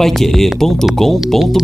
paiquerê.com.br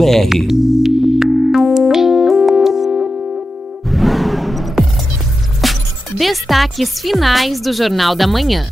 Destaques finais do Jornal da Manhã.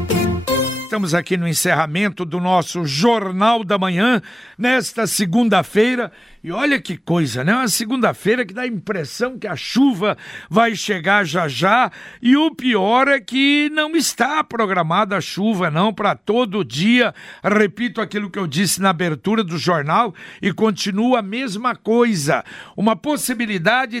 Estamos aqui no encerramento do nosso Jornal da Manhã, nesta segunda-feira. E olha que coisa, né? Uma segunda-feira que dá a impressão que a chuva vai chegar já já. E o pior é que não está programada a chuva, não, para todo dia. Repito aquilo que eu disse na abertura do jornal e continua a mesma coisa. Uma possibilidade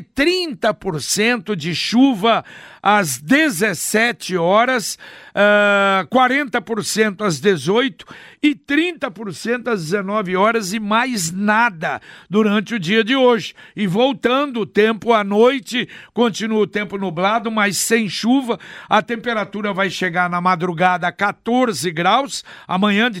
30% de chuva às 17 horas, uh, 40% às 18 e 30% às 19 horas e mais nada durante o dia de hoje. E voltando o tempo à noite, continua o tempo nublado, mas sem chuva. A temperatura vai chegar na madrugada a 14 graus, amanhã de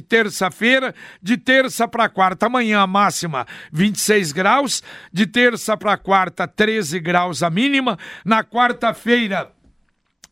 terça-feira, de terça para quarta. Amanhã a máxima 26 graus, de terça para quarta 13 graus a mínima. Na quarta-feira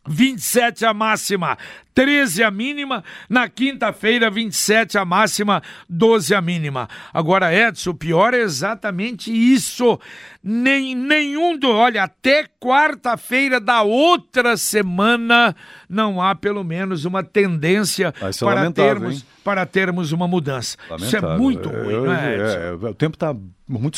27 a máxima, 13 a mínima. Na quinta-feira, 27 a máxima, 12 a mínima. Agora, Edson, o pior é exatamente isso. Nem, nenhum do. Olha, até quarta-feira da outra semana não há pelo menos uma tendência para termos, para termos uma mudança. Lamentável. Isso é muito ruim, é, não é, Edson? É, o tempo está muito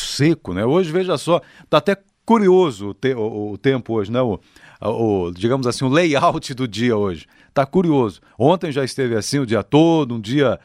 seco, né? Hoje, veja só, está até curioso o, te, o, o tempo hoje, né? O, o, digamos assim, o layout do dia hoje. Tá curioso. Ontem já esteve assim o dia todo, um dia,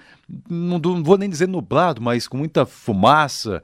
não, não vou nem dizer nublado, mas com muita fumaça,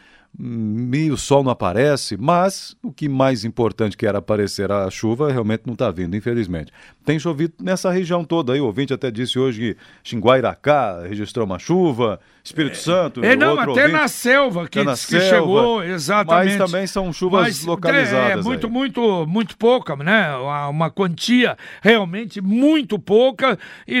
meio sol não aparece, mas o que mais importante que era aparecer a chuva realmente não está vindo, infelizmente. Tem chovido nessa região toda aí, o ouvinte até disse hoje que Xinguairacá registrou uma chuva, Espírito é, Santo. É, não, até ouvinte, na selva que, na que selva, chegou, exatamente. Mas também são chuvas mas, localizadas. É, muito, aí. muito, muito pouca, né? Uma, uma quantia realmente muito pouca e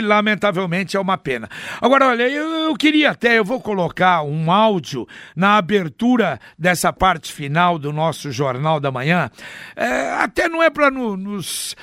lamentavelmente é uma pena. Agora, olha, eu, eu queria até, eu vou colocar um áudio na abertura dessa parte final do nosso Jornal da Manhã. É, até não é para no, nos,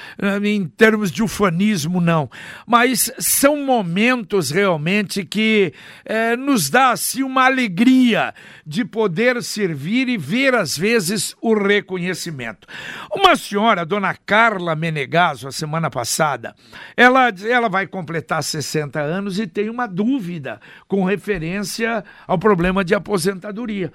em termos de ufanismo, não, mas são momentos realmente que é, nos dá assim uma alegria de poder servir e ver às vezes o reconhecimento. Uma senhora, dona Carla Menegaso, a semana passada, ela, ela vai completar 60 anos e tem uma dúvida com referência ao problema de aposentadoria.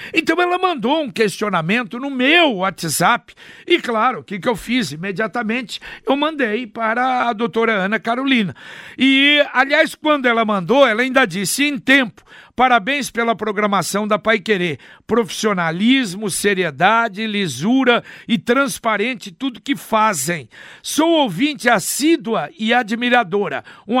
Então ela mandou um questionamento no meu WhatsApp e claro, o que, que eu fiz imediatamente? Eu mandei para a doutora Ana Carolina. E, aliás, quando ela mandou, ela ainda disse em tempo Parabéns pela programação da Pai Querer. Profissionalismo, seriedade, lisura e transparente tudo que fazem. Sou ouvinte assídua e admiradora. Um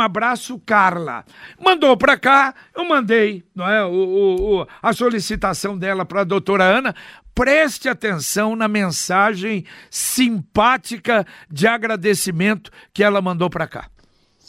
abraço, Carla. Mandou para cá, eu mandei não é, o, o, o a solicitação dela para a doutora Ana preste atenção na mensagem simpática de agradecimento que ela mandou para cá.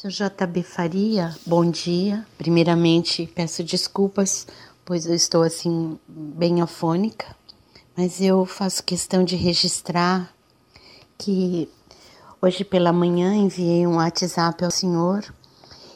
Seu JB Faria, bom dia. Primeiramente, peço desculpas, pois eu estou assim bem afônica, mas eu faço questão de registrar que hoje pela manhã enviei um WhatsApp ao senhor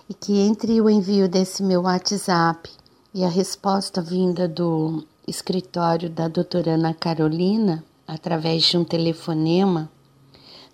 e que entre o envio desse meu WhatsApp e a resposta vinda do escritório da doutora Ana Carolina, através de um telefonema,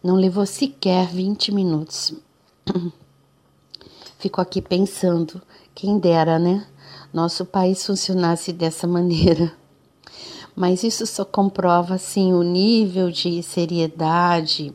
não levou sequer 20 minutos. Fico aqui pensando, quem dera, né? Nosso país funcionasse dessa maneira. Mas isso só comprova, assim, o nível de seriedade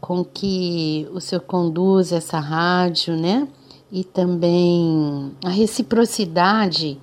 com que o senhor conduz essa rádio, né? E também a reciprocidade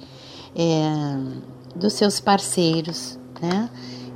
é, dos seus parceiros, né?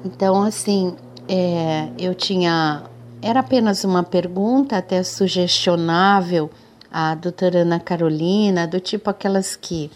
Então, assim, é, eu tinha. Era apenas uma pergunta, até sugestionável a doutora Ana Carolina, do tipo aquelas que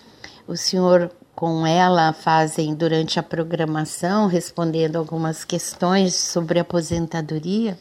o senhor com ela fazem durante a programação, respondendo algumas questões sobre aposentadoria.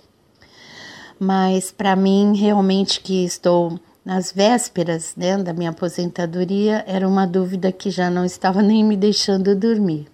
Mas para mim, realmente que estou nas vésperas né, da minha aposentadoria, era uma dúvida que já não estava nem me deixando dormir.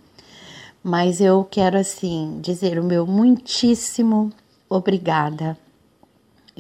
Mas eu quero assim dizer o meu muitíssimo obrigada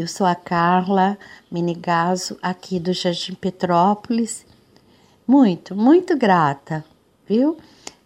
eu sou a Carla Menegaso, aqui do Jardim Petrópolis. Muito, muito grata, viu?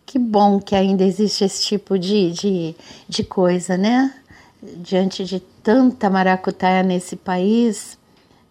Que bom que ainda existe esse tipo de, de, de coisa, né? Diante de tanta maracutaia nesse país,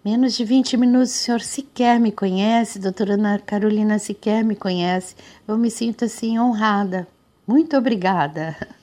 menos de 20 minutos o senhor sequer me conhece, doutora Ana Carolina sequer me conhece. Eu me sinto assim honrada. Muito obrigada.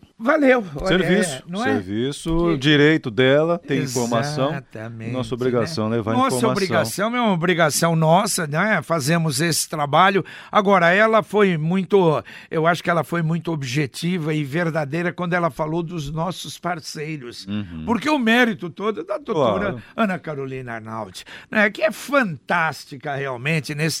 Valeu. Olha, serviço, é, não serviço, é? direito dela, tem informação. Nossa obrigação né? levar nossa informação. Nossa obrigação é uma obrigação nossa, né? Fazemos esse trabalho. Agora, ela foi muito, eu acho que ela foi muito objetiva e verdadeira quando ela falou dos nossos parceiros. Uhum. Porque o mérito todo é da doutora claro. Ana Carolina Arnaldi, né? Que é fantástica realmente nesse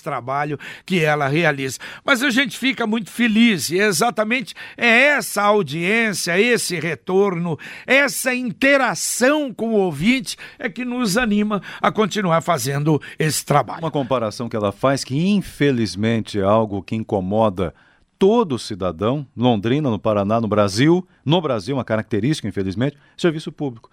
trabalho que ela realiza. Mas a gente fica muito feliz e exatamente é essa audiência esse retorno, essa interação com o ouvinte é que nos anima a continuar fazendo esse trabalho. Uma comparação que ela faz que infelizmente é algo que incomoda todo cidadão, Londrina, no Paraná, no Brasil, no Brasil, uma característica, infelizmente, serviço público.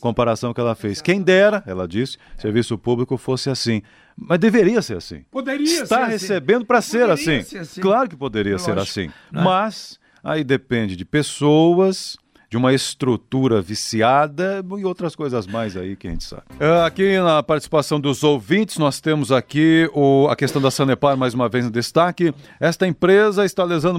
Comparação que ela fez. Quem dera, ela disse, serviço público fosse assim. Mas deveria ser assim. Poderia Está ser recebendo para ser, assim. ser assim. Claro que poderia ser assim. Né? Mas Aí depende de pessoas, de uma estrutura viciada e outras coisas mais aí que a gente sabe. É, aqui na participação dos ouvintes, nós temos aqui o, a questão da Sanepar mais uma vez em destaque. Esta empresa está lesando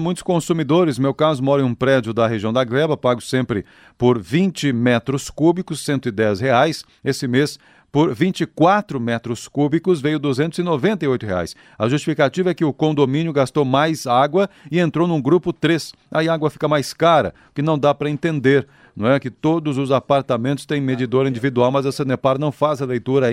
muitos consumidores. No meu caso, moro em um prédio da região da Gleba, pago sempre por 20 metros cúbicos, 110 reais. Esse mês por 24 metros cúbicos veio 298 reais. A justificativa é que o condomínio gastou mais água e entrou num grupo 3. Aí a água fica mais cara, que não dá para entender. Não é que todos os apartamentos têm medidor individual, mas a Sanepar não faz a leitura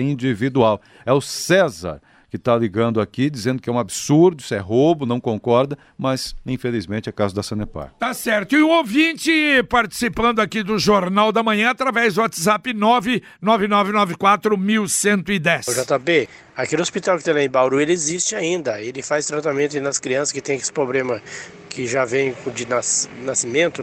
individual. É o César que está ligando aqui, dizendo que é um absurdo, isso é roubo, não concorda, mas infelizmente é caso da Sanepar. Tá certo. E o ouvinte participando aqui do Jornal da Manhã através do WhatsApp 999941110. Ô JB, aquele hospital que tem lá em Bauru, ele existe ainda. Ele faz tratamento nas crianças que tem esse problema que já vem de nas, nascimento,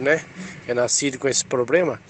né? É nascido com esse problema.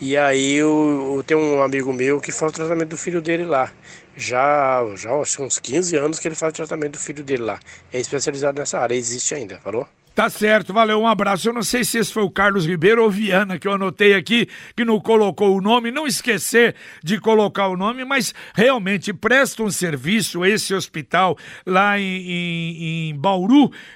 E aí eu, eu tenho um amigo meu que faz o tratamento do filho dele lá já, já uns 15 anos que ele faz tratamento do filho dele lá. É especializado nessa área, existe ainda, falou? Tá certo, valeu, um abraço. Eu não sei se esse foi o Carlos Ribeiro ou Viana que eu anotei aqui, que não colocou o nome. Não esquecer de colocar o nome, mas realmente presta um serviço, esse hospital lá em, em, em Bauru,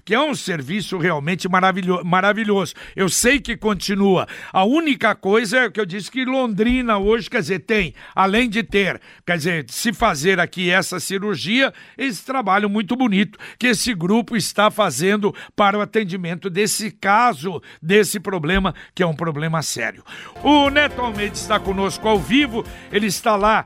que é um serviço realmente maravilho, maravilhoso. Eu sei que continua. A única coisa é que eu disse que Londrina hoje, quer dizer, tem, além de ter, quer dizer, se fazer aqui essa cirurgia, esse trabalho muito bonito que esse grupo está fazendo para o atendimento atendimento desse caso, desse problema, que é um problema sério. O Neto Almeida está conosco ao vivo, ele está lá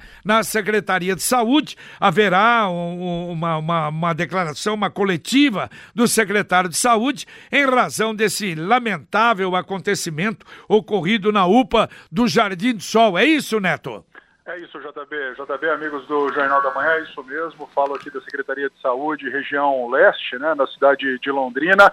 na Secretaria de Saúde. Haverá um, uma, uma, uma declaração, uma coletiva do secretário de Saúde em razão desse lamentável acontecimento ocorrido na UPA do Jardim do Sol. É isso, Neto? É isso, JB. JB, amigos do Jornal da Manhã, é isso mesmo. Falo aqui da Secretaria de Saúde, região leste, né, na cidade de Londrina.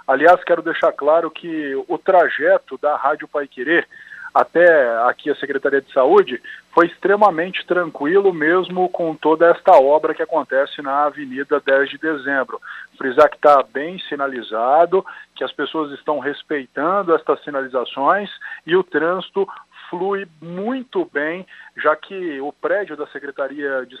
Aliás, quero deixar claro que o trajeto da Rádio Pai Querer até aqui a Secretaria de Saúde foi extremamente tranquilo, mesmo com toda esta obra que acontece na Avenida 10 de Dezembro. Frisar que está bem sinalizado, que as pessoas estão respeitando estas sinalizações e o trânsito flui muito bem, já que o prédio da Secretaria de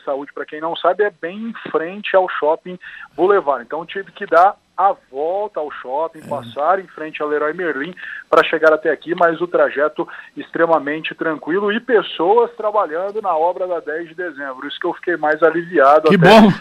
Saúde, para quem não sabe, é bem em frente ao Shopping Boulevard. Então tive que dar a volta ao shopping, passar em frente ao Leroy Merlin para chegar até aqui, mas o trajeto extremamente tranquilo e pessoas trabalhando na obra da 10 de dezembro. Isso que eu fiquei mais aliviado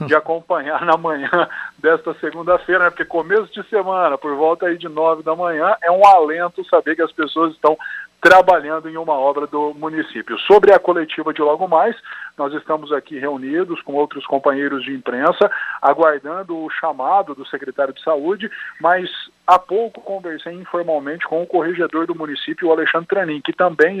de acompanhar na manhã desta segunda-feira, né? porque começo de semana, por volta aí de 9 da manhã, é um alento saber que as pessoas estão trabalhando em uma obra do município. Sobre a coletiva de logo mais, nós estamos aqui reunidos com outros companheiros de imprensa, aguardando o chamado do secretário de Saúde, mas há pouco conversei informalmente com o corregedor do município, o Alexandre Tranin, que também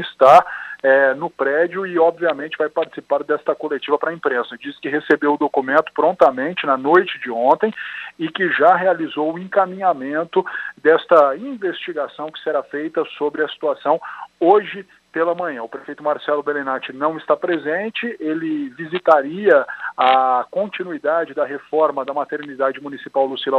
está é, no prédio e, obviamente, vai participar desta coletiva para a imprensa. Diz que recebeu o documento prontamente na noite de ontem e que já realizou o encaminhamento desta investigação que será feita sobre a situação hoje pela manhã. O prefeito Marcelo Belenati não está presente, ele visitaria a continuidade da reforma da maternidade municipal Lucila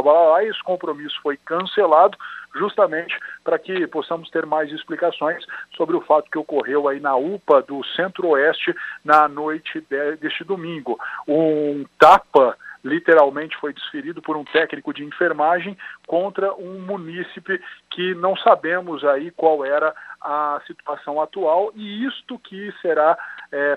Balalá e esse compromisso foi cancelado justamente para que possamos ter mais explicações sobre o fato que ocorreu aí na UPA do Centro-Oeste na noite deste domingo. Um tapa literalmente foi desferido por um técnico de enfermagem contra um munícipe que não sabemos aí qual era a situação atual e isto que será é,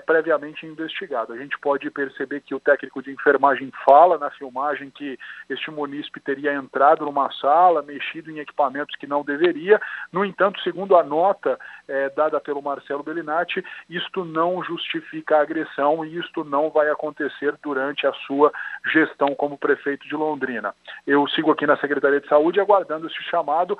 previamente investigado. A gente pode perceber que o técnico de enfermagem fala na filmagem que este munícipe teria entrado numa sala, mexido em equipamentos que não deveria. No entanto, segundo a nota é, dada pelo Marcelo Bellinati, isto não justifica a agressão e isto não vai acontecer durante a sua gestão como prefeito de Londrina. Eu sigo aqui na Secretaria de Saúde aguardando este chamado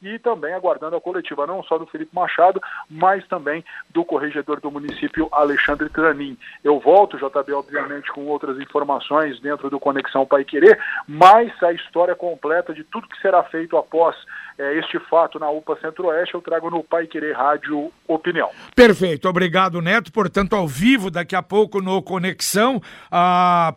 e também aguardando a coletiva, não só do Felipe Machado, mas também do corregedor do município, Alexandre Tranin. Eu volto, JB, obviamente, com outras informações dentro do Conexão Pai Querer, mas a história completa de tudo que será feito após é, este fato na UPA Centro-Oeste, eu trago no Pai Querer Rádio Opinião. Perfeito, obrigado, Neto. Portanto, ao vivo, daqui a pouco no Conexão, a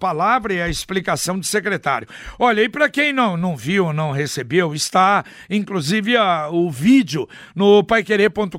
palavra e a explicação do secretário. Olha, e para quem não, não viu, não recebeu, está inclusive a, o vídeo no paiquerê.com.br,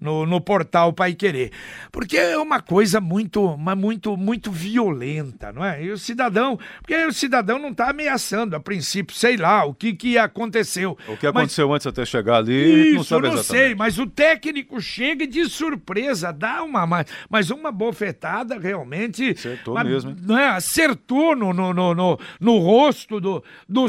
no, no portal Pai Querer. Porque é uma coisa muito, muito, muito violenta, não é? E o cidadão, porque o cidadão não está ameaçando, a princípio, sei lá, o que, que aconteceu. O que aconteceu mas, antes até chegar ali, isso, não sabe não exatamente. sei, mas o técnico chega de surpresa, dá uma, mas uma bofetada realmente. Acertou uma, mesmo. Não é? Acertou no, no, no, no, no rosto do, do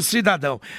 cidadão.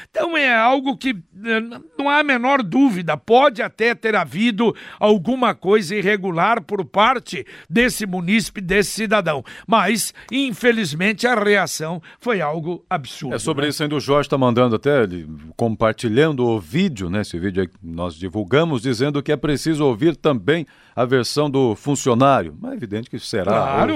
Então é algo que eh, não há a menor dúvida, pode até ter havido alguma coisa irregular por parte desse munícipe, desse cidadão. Mas, infelizmente, a reação foi algo absurdo. É sobre né? isso ainda o Jorge está mandando até, ele, compartilhando o vídeo, né? Esse vídeo aí que nós divulgamos, dizendo que é preciso ouvir também a versão do funcionário. Mas é evidente que será. Claro,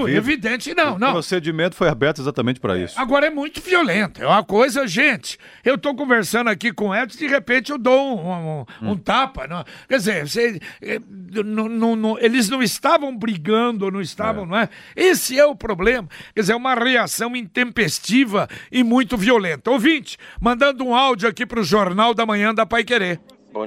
ouvido. evidente não, não. O procedimento foi aberto exatamente para isso. Agora é muito violento. É uma coisa, gente. Eu estou conversando aqui com o Edson, de repente eu dou um, um, um Hum. tapa. Não? Quer dizer, você, eh, não- não- não- eles não estavam brigando, não estavam, não é? Esse é o problema. Quer dizer, é uma reação intempestiva e muito violenta. Ouvinte, mandando um áudio aqui para o Jornal da Manhã da Pai Querer. Bom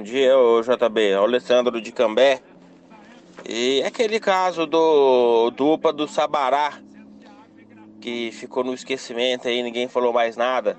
dia, ô JB. É o Alessandro de Cambé. E aquele caso do, do UPA do Sabará, que ficou no esquecimento aí, ninguém falou mais nada.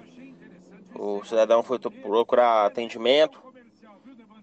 O cidadão foi procurar atendimento,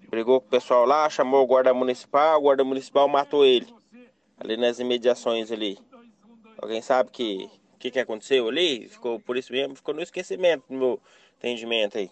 brigou com o pessoal lá, chamou o guarda municipal, o guarda municipal matou ele. Ali nas imediações ali. Alguém sabe que que, que aconteceu ali? Ficou por isso mesmo, ficou no esquecimento do meu atendimento aí.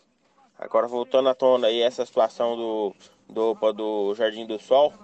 Agora voltando à tona aí essa situação do, do, do Jardim do Sol.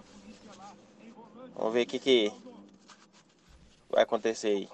Vamos ver o que, que vai acontecer aí.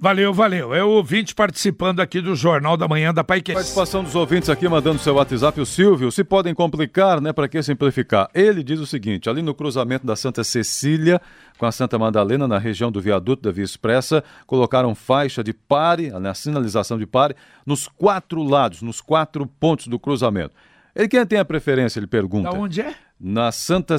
Valeu, valeu. É o ouvinte participando aqui do Jornal da Manhã da Pai Querer. Participação dos ouvintes aqui, mandando seu WhatsApp, o Silvio. Se podem complicar, né? Para que simplificar? Ele diz o seguinte: ali no cruzamento da Santa Cecília com a Santa Madalena, na região do viaduto da Via Expressa, colocaram faixa de pare, na sinalização de pare, nos quatro lados, nos quatro pontos do cruzamento. Ele quem tem a preferência, ele pergunta. Da onde é? Na Santa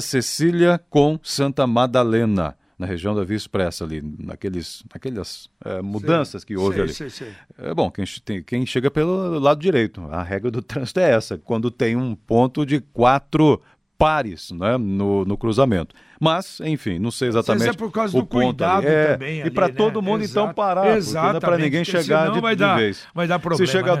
Cecília com Santa Madalena, na região da Via Expressa ali, naqueles, naquelas eh, mudanças que houve sei, ali. sei, sei. É bom, quem, tem- quem chega pelo lado direito. A regra do trânsito é essa, quando tem um ponto de quatro pares né, no, no cruzamento. Mas, enfim, não sei exatamente. Às vezes é por causa do ponto cuidado ali. É, também E ali, para né? todo mundo, então, Exato. parar. porque Não é para Exatamente, ninguém porque chegar de, vai de dar- vez. vai dar Se problema, chega né?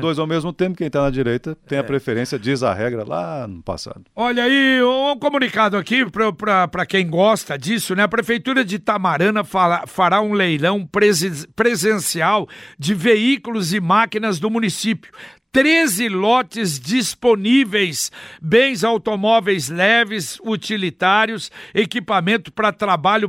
dois ao mesmo tempo, quem está na direita tem a preferência, diz a regra lá no passado. Olha aí, um comunicado aqui para quem gosta disso, né? A Prefeitura de Tamarana fala- fará um leilão presen- presencial de veículos e máquinas do município. 13 lotes disponíveis, bens automóveis leves, utilitários, equipamento para trabalho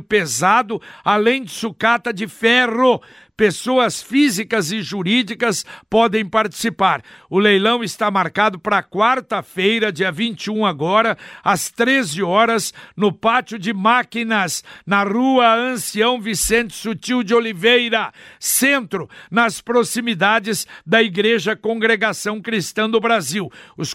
pesado, além de sucata de ferro. Pessoas físicas e jurídicas podem participar. O leilão está marcado para quarta-feira, dia 21 agora, às 13 horas, no pátio de máquinas, na rua Ancião Vicente Sutil de Oliveira, centro, nas proximidades da Igreja Congregação Cristã do Brasil. Os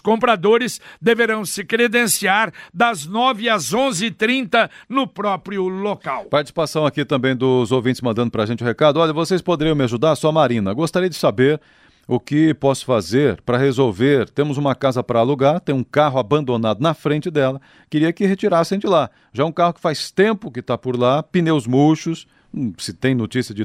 compradores deverão se credenciar das 9 às 11h30 no próprio local. Participação aqui também dos ouvintes mandando para a gente o recado. Olha, vocês poderiam me ajudar? Sou a Marina. Gostaria de saber o que posso fazer para resolver? Temos uma casa para alugar, tem um carro abandonado na frente dela. Queria que retirassem de lá. Já é um carro que faz tempo que está por lá, pneus murchos, hum, se tem notícia de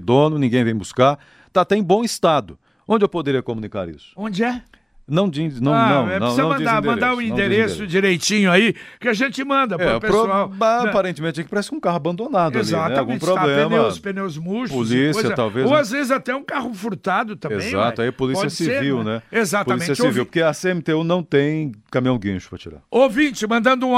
dono, ninguém vem buscar. Está até em bom estado. Onde eu poderia comunicar isso? Onde é? Não diz, não, ah, não, é, não, precisa não mandar, diz mandar o endereço direitinho aí, que a gente manda para É, o pessoal. pro- ba- aparentemente aqui parece um carro abandonado ali, né? Algum Exatamente, está, problema. pneus, pneus murchos. Polícia, coisa. talvez, Ou né? às vezes até um carro furtado também. Exato, aí Polícia Pode ser, Civil, não é? né? Exatamente. Polícia Civil, Ouvi- porque a CMTU não tem caminhão guincho para tirar. Ouvinte, mandando um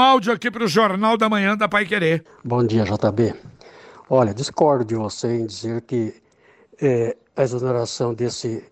áudio aqui para o Jornal da Manhã da Pai Querer. Bom dia, JB. Olha, discordo de você em dizer que eh, a exoneração desse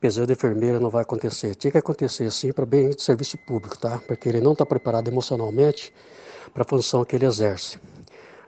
pessoal de enfermeira não vai acontecer. Tinha que acontecer sim para bem de serviço público, tá? Porque ele não está preparado emocionalmente para a função que ele exerce.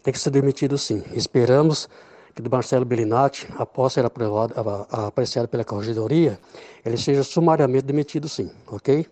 Tem que ser demitido sim. Esperamos que do Marcelo Bellinati, após ser aprovado, apreciado pela corregedoria, ele seja sumariamente demitido sim, ok?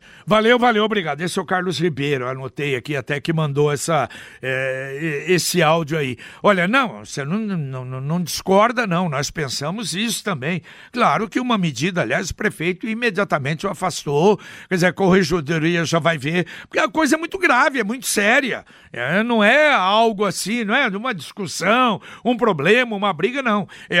Valeu, valeu, obrigado. Esse é o Carlos Ribeiro, anotei aqui até que mandou essa, é, esse áudio aí. Olha, não, você não, não, não- não discorda, não. Nós pensamos isso também. Claro que uma medida, aliás, o prefeito imediatamente o afastou. Quer dizer, a corregedoria já vai ver. Porque a coisa é muito grave, é muito séria. É, não é algo assim, não é uma discussão, um problema, uma briga, não. É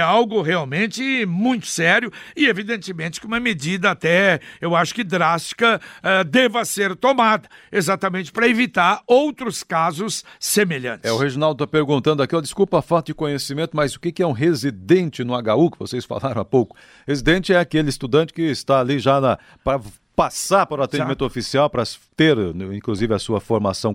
algo realmente muito sério e, evidentemente, que uma medida até, eu acho que drástica, eh, deva ser tomada, exatamente para evitar outros casos semelhantes. É, o Reginaldo está perguntando aqui, ó, desculpa a falta de conhecimento, mas o que que é um residente no HU, que vocês falaram há pouco? Residente é aquele estudante que está ali já para passar para o atendimento oficial, para ter, né, inclusive, a sua formação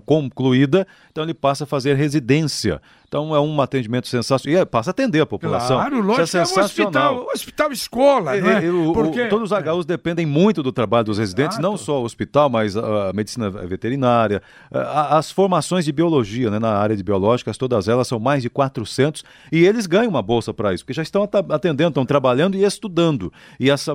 concluída, então ele passa a fazer residência. Então é um atendimento sensacional. E é, passa a atender a população. Claro, lógico, Isso é é um sensacional. hospital, hospital escola, é? É, o- o- Porque- todos os HUs dependem muito do trabalho dos residentes, Exato. não só o hospital, mas a medicina veterinária, a- as formações de biologia, né, na área de biológicas, todas elas são mais de 400 e eles ganham uma bolsa para isso, porque já estão atendendo, estão trabalhando e estudando. E essa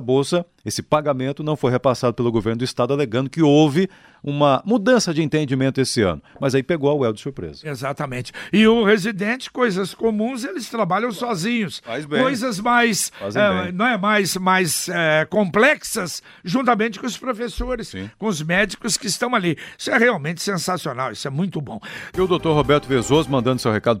bolsa, esse pagamento não foi repassado pelo governo do estado, alegando que houve uma mudança de entendimento esse ano. Mas aí pegou a UEL de surpresa. Exatamente. E o residente, coisas comuns, eles trabalham sozinhos. Faz bem. Coisas mais, bem. não é mais, mais eh, complexas, juntamente com os professores, com os médicos que estão ali. Isso é realmente sensacional. Isso é muito bom. E o doutor Roberto Vezoso mandando seu recado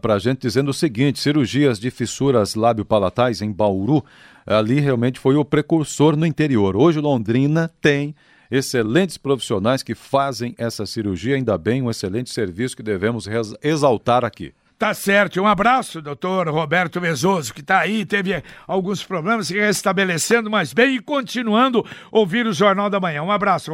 para a gente, dizendo o seguinte: cirurgias de fissuras lábio-palatais em Bauru, ali realmente foi o precursor no interior. Hoje Londrina tem excelentes profissionais que fazem essa cirurgia, ainda bem, um excelente serviço que devemos exaltar aqui. Tá certo. Um abraço, doutor Roberto Vezoso, que está aí, teve alguns problemas se restabelecendo, mas bem, e continuando ouvir o Jornal da Manhã. Um abraço,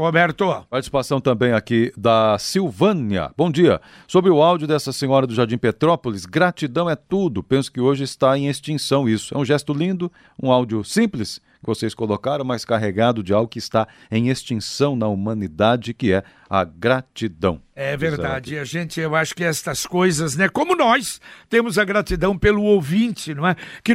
Roberto. Participação também aqui da Silvânia. Bom dia. Sobre o áudio dessa senhora do Jardim Petrópolis, gratidão é tudo. Penso que hoje está em extinção isso. É um gesto lindo, um áudio simples que vocês colocaram, mas carregado de algo que está em extinção na humanidade, que é a gratidão. É verdade. A gente, eu acho que estas coisas, né? Como nós temos a gratidão pelo ouvinte, não é? Que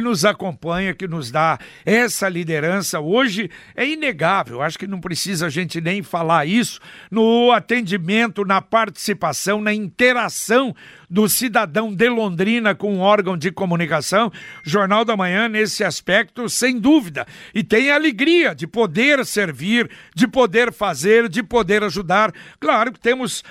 nos acompanha, que nos dá essa liderança. Hoje é inegável. Acho que não precisa a gente nem falar isso no atendimento, na participação, na interação do cidadão de Londrina com o órgão de comunicação. Jornal da Manhã, nesse aspecto, sem dúvida. E tem a alegria de poder servir, de poder fazer, de poder ajudar. Claro que temos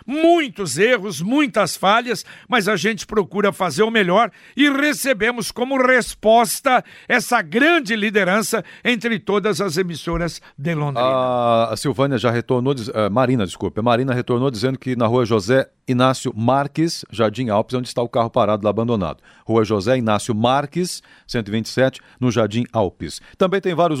muitos erros, muitas falhas, mas a gente procura fazer o melhor e recebemos como resposta essa grande liderança entre todas as emissoras de Londrina. A, Silvânia já retornou, eh, Marina, desculpa, Marina retornou dizendo que na rua José Inácio Marques, Jardim Alpes, onde está o carro parado lá abandonado. Rua José Inácio Marques, 127, no Jardim Alpes. Também tem vários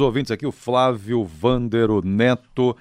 ouvintes aqui, o Flávio, Vander, o Neto,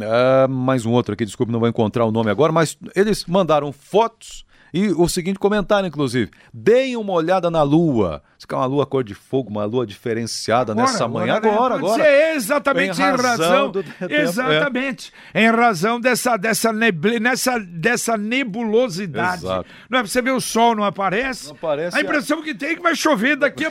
eh, mais um outro aqui, desculpe, não vou encontrar o nome agora, mas eles mandaram fotos E o seguinte comentário, inclusive: deem uma olhada na lua. Isso que é uma lua cor de fogo, uma lua diferenciada Agora, nessa manhã. agora, Agora, agora. exatamente em Em razão, razão do tempo, é. exatamente em razão dessa dessa neble, nessa dessa nebulosidade. Exato. Não é pra você ver o sol não aparece? Não aparece, A impressão que tem é que vai chover daqui a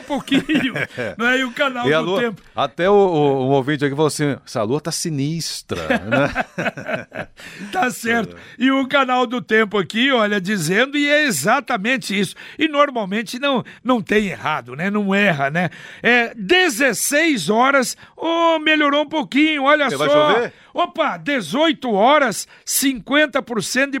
pouquinho. não é? E o canal E do lua, tempo. até o, o, um ouvinte aqui falou assim: essa lua tá sinistra, né? Tá certo. E o canal do tempo aqui, olha, dizendo, e é exatamente isso. E normalmente não, não tem errado, né? Não erra, né? É 16 horas, oh, melhorou um pouquinho, olha Porque só. vai chover? Opa, 18 horas, 50% de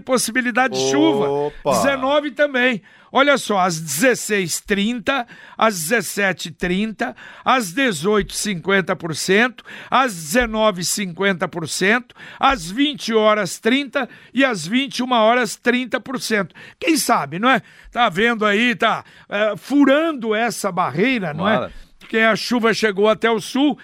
possibilidade de chuva. Opa. 19 também. Olha só, às 16h30, às 17h30, às 18 50%, às 19 50%, às 20 horas 30 e às 21 horas 30%. Quem sabe, não é? Tá vendo aí, tá eh, furando essa barreira, não é? Porque a chuva chegou até o sul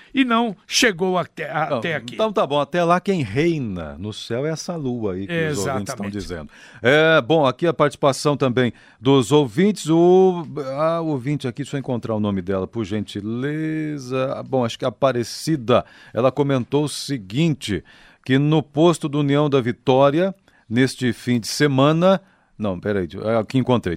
e não chegou até, Não, até aqui. Então tá bom, até lá quem reina no céu é essa lua aí que os ouvintes estão Exatamente. dizendo. É, bom, aqui a participação também dos ouvintes. O ah, o ouvinte aqui, deixa eu encontrar o nome dela, por gentileza. Bom, acho que a Aparecida, ela comentou o seguinte, que no posto do União da Vitória, neste fim de semana, não, peraí, é, aqui encontrei,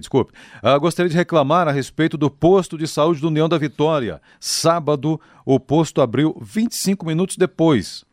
desculpe. Ah, gostaria de reclamar a respeito do posto de saúde do União da Vitória. Sábado, o posto abriu 25 minutos depois.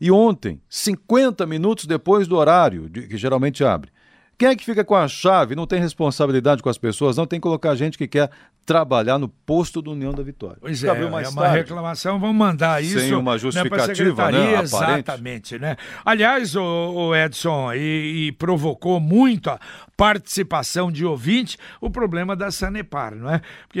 E ontem, 50 minutos depois do horário, de- que geralmente abre. Quem é que fica com a chave? Não tem responsabilidade com as pessoas, não tem que colocar gente que quer trabalhar no posto do União da Vitória. Pois é, abriu é mais uma tarde. reclamação, vamos mandar isso Sem uma né, justificativa, né, aparente. Exatamente, né? Aliás, o, o Edson, e, e provocou muito a participação de ouvinte o problema da Sanepar, não é? Porque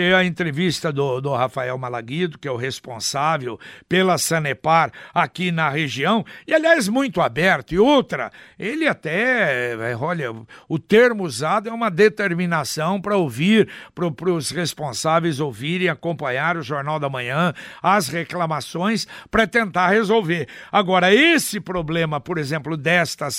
a entrevista do, do Rafael Malaguido, que é o responsável pela Sanepar aqui na região, e aliás, muito aberto. E outra, ele até, é, olha, o termo usado é uma determinação para ouvir, para os responsáveis ouvirem, acompanhar o Jornal da Manhã, as reclamações, para tentar resolver. Agora, esse problema, por exemplo, destas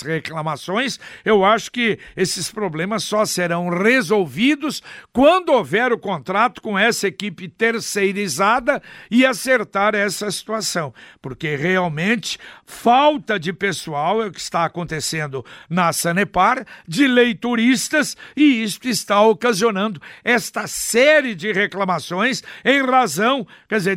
reclamações, eu acho que esses problemas só serão resolvidos quando houver o contrato com essa equipe terceirizada e acertar essa situação. Porque realmente falta de pessoal é o que está acontecendo na Sanepar, de leituristas, e isto está ocasionando esta série de reclamações em razão, quer dizer,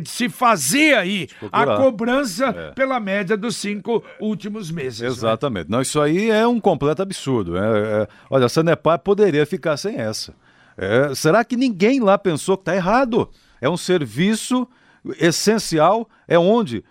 de se fazer aí a cobrança É. pela média dos cinco últimos meses. né? Exatamente. Não, isso aí é um completo absurdo. É, é- olha, a Sanepar poderia ficar sem essa. É, será que ninguém lá pensou que está errado? É um serviço essencial. É onde?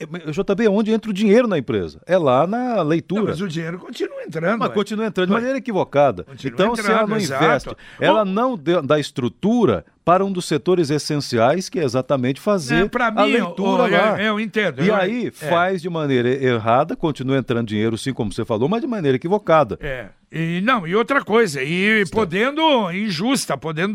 É, JB, é onde entra o dinheiro na empresa? É lá na Não, leitura. mas o dinheiro continua entrando. Mas ué. continua entrando de maneira equivocada. Continua então, se ela entrando, não exato. investe, ela não dá estrutura para um dos setores essenciais, que é exatamente fazer É, pra a mim, leitura ô, eu- lá. eu entendo, E eu- aí é. faz de maneira errada, continua entrando dinheiro, sim, como você falou, mas de maneira equivocada. É. E não, e outra coisa, e podendo injusta, podendo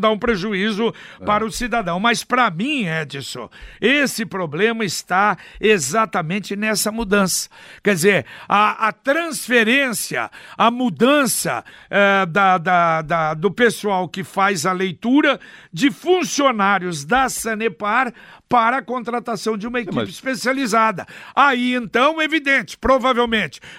dar um prejuízo para o cidadão. Mas para mim, Edson, esse problema está exatamente nessa mudança. Quer dizer, a, a transferência, a mudança eh, da, da- da- do pessoal que faz a leitura de funcionários da Sanepar para a contratação de uma equipe mas- especializada. Aí, então, evidente, provavelmente,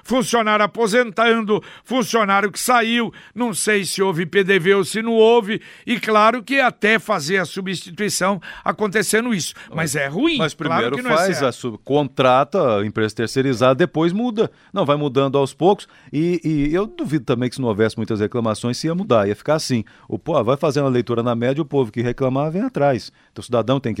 funcionário aposentando, funcionário que saiu, não sei se houve PDV ou se não houve, e claro que até fazer a substituição acontecendo isso. Mas é ruim. Mas claro primeiro não é faz, certo. a sub- contrata a empresa terceirizada, depois muda. Não, vai mudando aos poucos. E, e eu duvido também que se não houvesse muitas reclamações, se ia mudar, ia ficar assim. O povo vai fazendo a leitura na média, o povo que reclamar vem atrás. Então o cidadão tem que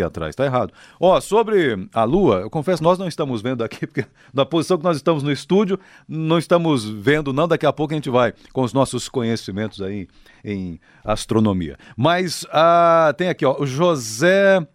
ir atrás, tá errado. Ó, sobre a Lua, eu confesso, nós não estamos vendo aqui, porque na posição que nós estamos no estúdio, não estamos vendo, não. Daqui a pouco a gente vai com os nossos conhecimentos aí em astronomia. Mas ah, tem aqui, ó, o José.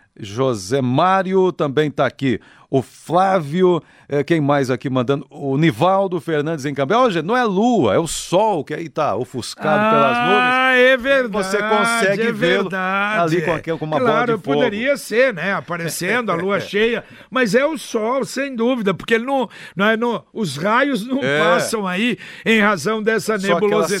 José Mário também está aqui. O Flávio, é, quem mais aqui mandando? O Nivaldo Fernandes em Cambé. Hoje não é lua, é o sol que aí tá ofuscado ah, pelas nuvens. Ah, é verdade. Você consegue é vê-lo ali com, aquele, com uma claro, bola de fogo. poderia ser, né? Aparecendo a lua cheia, mas é o sol, sem dúvida, porque ele não, não é no, os raios não é. passam aí em razão dessa Só nebulosidade.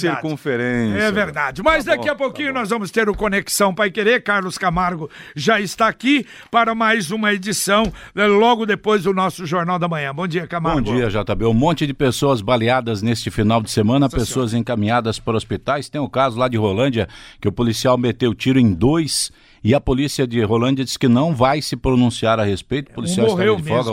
circunferência. É verdade. Mas tá daqui bom, a pouquinho tá nós vamos ter o Conexão Pai Querer. Carlos Camargo já está aqui para mais uma edição, né, logo depois do nosso Jornal da Manhã. Bom dia, Camargo. Bom dia, JB. Um monte de pessoas baleadas neste final de semana, Nossa pessoas senhora. encaminhadas para hospitais. Tem o um caso lá de Rolândia, que o policial meteu tiro em dois e a polícia de Rolândia disse que não vai se pronunciar a respeito. O policial um de folga,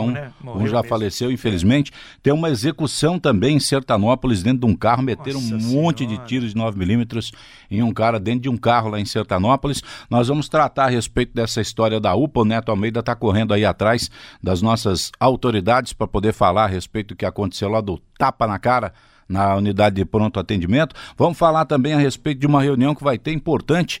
um, né? um já mesmo. faleceu, infelizmente. Tem uma execução também em Sertanópolis, dentro de um carro, meteram Nossa um senhora. monte de tiros de 9 milímetros em um cara dentro de um carro lá em Sertanópolis. Nós vamos tratar a respeito dessa história da UPA. O Neto Almeida está correndo aí atrás das nossas autoridades para poder falar a respeito do que aconteceu lá do tapa na cara na unidade de pronto atendimento. Vamos falar também a respeito de uma reunião que vai ter importante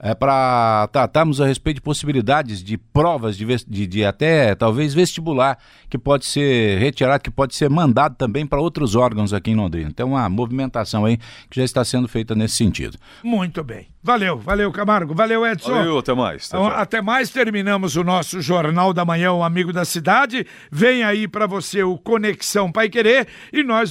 é, para tratarmos a respeito de possibilidades de provas de, de, de, até talvez vestibular que pode ser retirado, que pode ser mandado também para outros órgãos aqui em Londrina. Tem uma movimentação aí que já está sendo feita nesse sentido. Muito bem. Valeu, valeu Camargo, valeu Edson. Valeu, até mais. Até, até mais, terminamos o nosso Jornal da Manhã, o Amigo da Cidade. Vem aí para você o Conexão Pai Querer e nós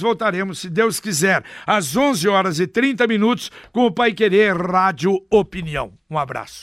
voltaremos, se Deus quiser, às 11 horas e 30 minutos com o Pai Querer Rádio Opinião. Um abraço.